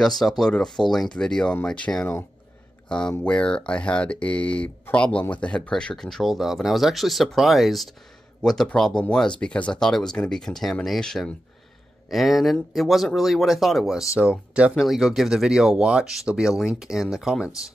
just uploaded a full-length video on my channel um, where I had a problem with the head pressure control valve. And I was actually surprised what the problem was because I thought it was going to be contamination. And it wasn't really what I thought it was. So definitely go give the video a watch. There'll be a link in the comments.